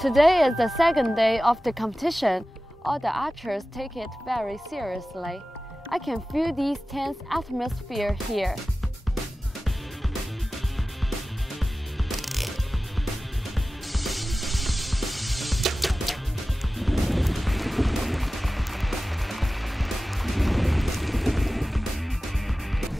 Today is the second day of the competition. All the archers take it very seriously. I can feel this tense atmosphere here.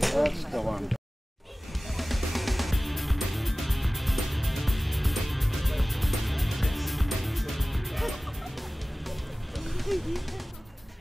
That's the one.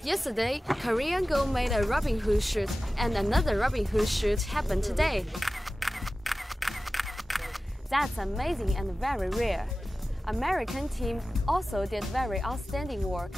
Yesterday, Korean girl made a Robin Hood shoot, and another Robin Hood shoot happened today. That's amazing and very rare. American team also did very outstanding work,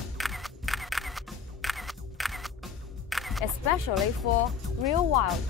especially for Reo Wilde.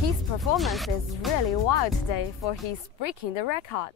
His performance is really wild today for his breaking the record.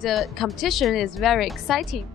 The competition is very exciting.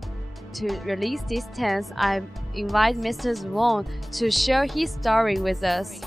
To release this dance, I invite Mr. Zwon to share his story with us.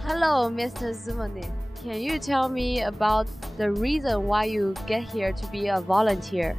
Hello, Mr. Zwon. Can you tell me about the reason why you get here to be a volunteer?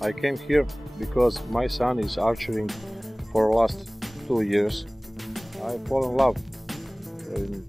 I came here because my son is archering for last two years. I fall in love in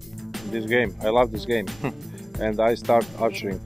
this game. I love this game, and I start archering.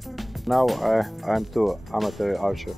Now I, I'm too amateur archer,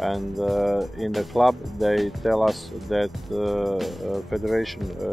and uh, in the club they tell us that uh, uh, federation uh,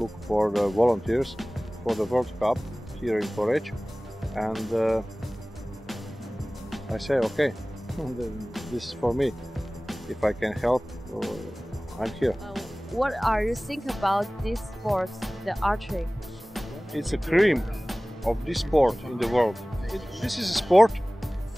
look for the volunteers for the World Cup here in Porec, and uh, I say okay, this is for me. If I can help, uh, I'm here. Uh, what are you think about this sport, the archery? It's a cream of this sport in the world. It, this is a sport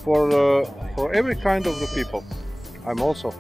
for uh, for every kind of the people. I'm also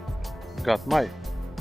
got my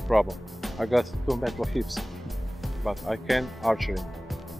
problem. I got two metal hips, but I can archery.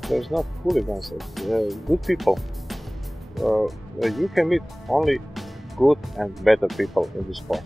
There's not hooligans, uh, good people. Uh, you can meet only good and better people in this sport.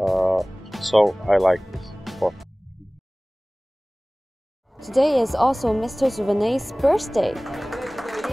Uh, so I like this sport. Today is also Mr. Zuvanay's birthday.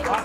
All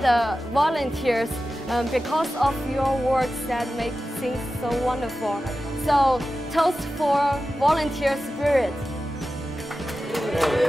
the volunteers, um, because of your works that make things so wonderful. So toast for volunteer spirit.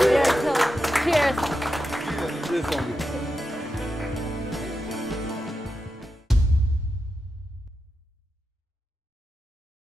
Cheers. Cheers. Cheers.